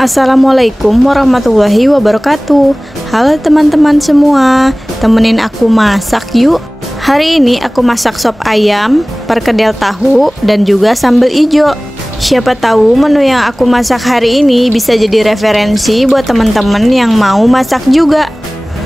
Assalamualaikum warahmatullahi wabarakatuh. Halo teman-teman semua Temenin aku masak yuk. Hari ini aku masak sop ayam, perkedel tahu, dan juga sambal ijo. Siapa tahu menu yang aku masak hari ini bisa jadi referensi buat teman-teman yang mau masak juga.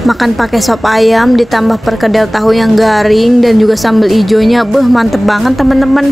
Makan pakai sop ayam ditambah perkedel tahu yang garing dan juga sambal ijonya. Beuh mantep banget teman-teman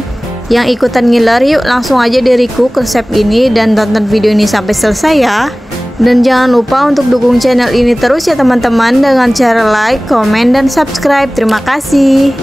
yang ikutan ngiler yuk langsung aja diriku ke resep ini dan tonton video ini sampai selesai ya. Dan jangan lupa untuk dukung channel ini terus ya teman-teman dengan cara like, komen, dan subscribe. Terima kasih.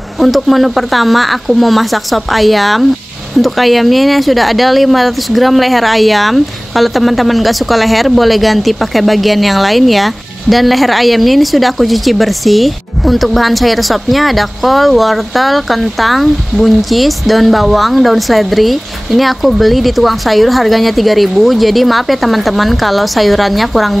Untuk menu pertama aku mau masak sop ayam. Untuk ayamnya ini sudah ada 500 gram leher ayam. Kalau teman-teman gak suka leher boleh ganti pakai bagian yang lain ya. Dan leher ayamnya ini sudah aku cuci bersih. Untuk bahan sayur sopnya ada kol, wortel, kentang, buncis, daun bawang, daun seledri. Ini aku beli di tukang sayur harganya 3000 Jadi maaf ya teman-teman kalau sayurannya kurang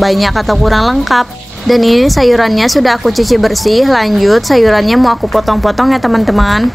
banyak atau kurang lengkap. Dan ini sayurannya sudah aku cuci bersih. Lanjut sayurannya mau aku potong-potong ya teman-teman.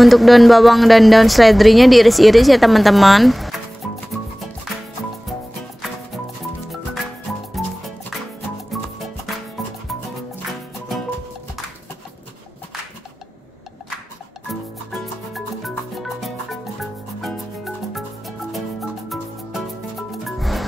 Untuk daun bawang dan daun seledrinya diiris-iris ya teman-teman.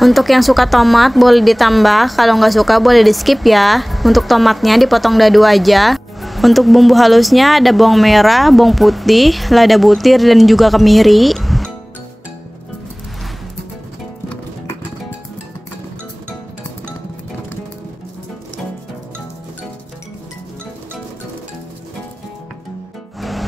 Untuk yang suka tomat boleh ditambah, kalau nggak suka boleh di skip ya. Untuk tomatnya dipotong dadu aja. Untuk bumbu halusnya ada bawang merah, bawang putih, lada butir dan juga kemiri.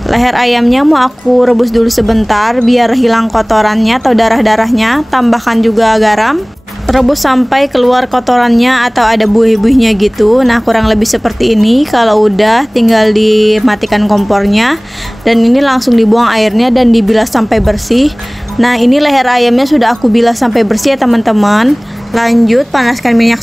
Leher ayamnya mau aku rebus dulu sebentar biar hilang kotorannya atau darah-darahnya. Tambahkan juga garam rebus sampai keluar kotorannya atau ada buih-buihnya gitu. Nah kurang lebih seperti ini. Kalau udah tinggal dimatikan kompornya. Dan ini langsung dibuang airnya dan dibilas sampai bersih. Nah ini leher ayamnya sudah aku bilas sampai bersih ya teman-teman. Lanjut panaskan minyak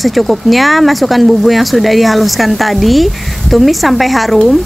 secukupnya. Masukkan bumbu yang sudah dihaluskan tadi. Tumis sampai harum.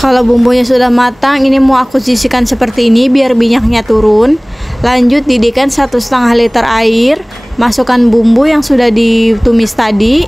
Kalau bumbunya sudah matang ini mau aku sisihkan seperti ini biar minyaknya turun Lanjut didihkan satu setengah liter air, masukkan bumbu yang sudah ditumis tadi.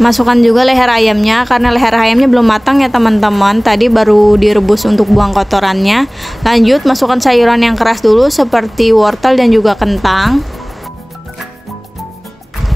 Masukkan juga leher ayamnya karena leher ayamnya belum matang ya teman-teman. Tadi baru direbus untuk buang kotorannya. Lanjut masukkan sayuran yang keras dulu seperti wortel dan juga kentang.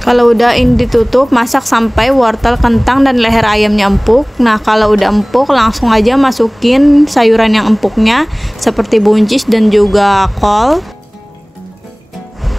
Kalau udah ini ditutup, masak sampai wortel, kentang, dan leher ayamnya empuk. Nah, kalau udah empuk, langsung aja masukin sayuran yang empuknya seperti buncis dan juga kol.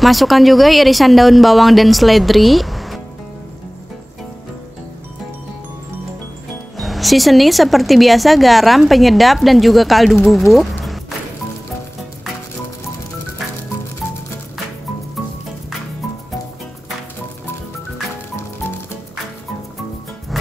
Masukkan juga irisan daun bawang dan seledri. Seasoning seperti biasa garam, penyedap, dan juga kaldu bubuk.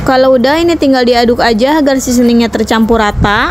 Kalau udah ini tinggal diaduk aja agar seasoningnya tercampur rata.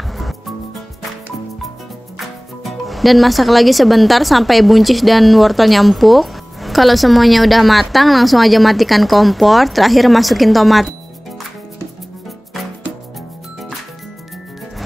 Dan masak lagi sebentar sampai buncis dan wortelnya empuk. Kalau semuanya udah matang langsung aja matikan kompor. Terakhir masukin tomat.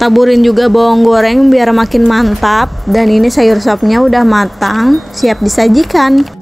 Taburin juga bawang goreng biar makin mantap dan ini sayur sopnya udah matang, siap disajikan.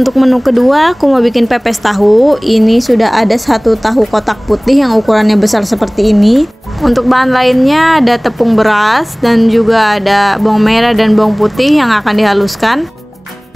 Untuk menu kedua, aku mau bikin pepes tahu. Ini sudah ada satu tahu kotak putih yang ukurannya besar seperti ini. Untuk bahan lainnya ada tepung beras dan juga ada bawang merah dan bawang putih yang akan dihaluskan.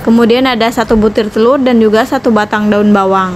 Kemudian ada satu butir telur dan juga satu batang daun bawang.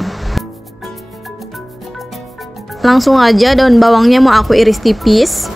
Langsung aja daun bawangnya mau aku iris tipis.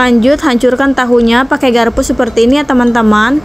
Lanjut hancurkan tahunya pakai garpu seperti ini ya teman-teman.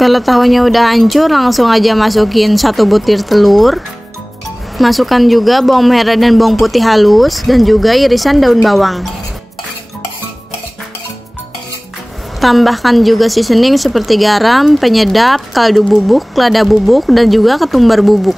Kalau tahunya udah hancur, langsung aja masukin satu butir telur. Masukkan juga bawang merah dan bawang putih halus dan juga irisan daun bawang. Tambahkan juga seasoning seperti garam, penyedap, kaldu bubuk, lada bubuk, dan juga ketumbar bubuk.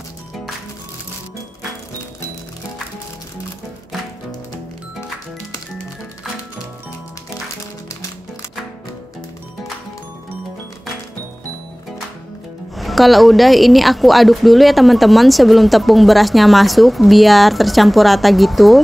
Kalau udah ini aku aduk dulu ya teman-teman sebelum tepung berasnya masuk biar tercampur rata gitu.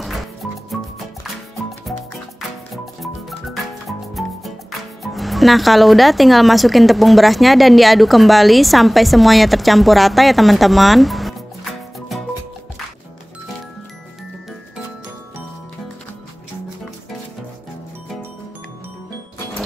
Nah kalau udah tinggal masukin tepung berasnya dan diaduk kembali sampai semuanya tercampur rata ya teman-teman.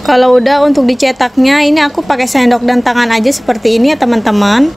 Kalau udah untuk dicetaknya ini aku pakai sendok dan tangan aja seperti ini ya teman-teman.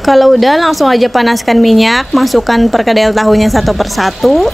Kalau udah langsung aja panaskan minyak, masukkan perkedel tahunya satu persatu.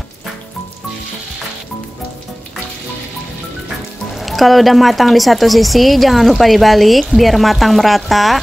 Kalau udah matang di satu sisi, jangan lupa dibalik biar matang merata.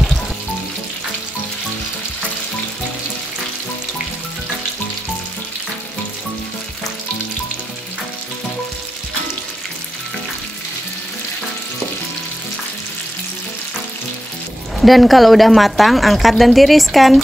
Dan kalau udah matang, angkat dan tiriskan.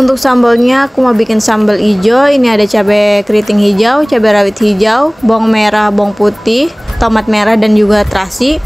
Untuk sambalnya aku mau bikin sambal hijau. Ini ada cabai keriting hijau, cabai rawit hijau, bawang merah, bawang putih, tomat merah dan juga terasi.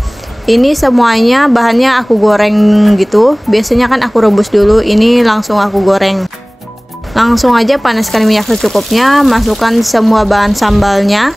Ini semuanya bahannya aku goreng gitu. Biasanya kan aku rebus dulu, ini langsung aku goreng. Langsung aja panaskan minyak secukupnya, masukkan semua bahan sambalnya.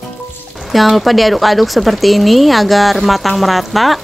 Jangan lupa diaduk-aduk seperti ini agar matang merata.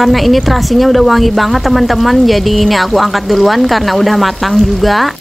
Karena ini terasinya udah wangi banget teman-teman. Jadi ini aku angkat duluan karena udah matang juga.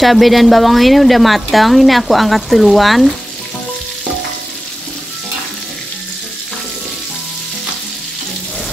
Cabai dan bawang ini udah matang. Ini aku angkat duluan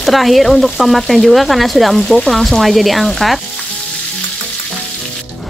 Terakhir untuk tomatnya juga karena sudah empuk langsung aja diangkat.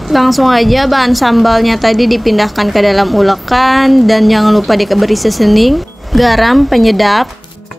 Langsung aja bahan sambalnya tadi dipindahkan ke dalam ulekan dan jangan lupa diberi seasoning, garam, penyedap.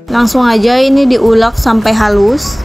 Langsung aja ini diulek sampai halus.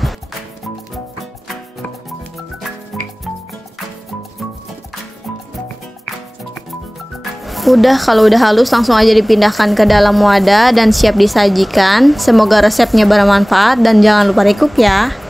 Udah kalau udah halus langsung aja dipindahkan ke dalam wadah dan siap disajikan. Semoga resepnya bermanfaat dan jangan lupa recook ya.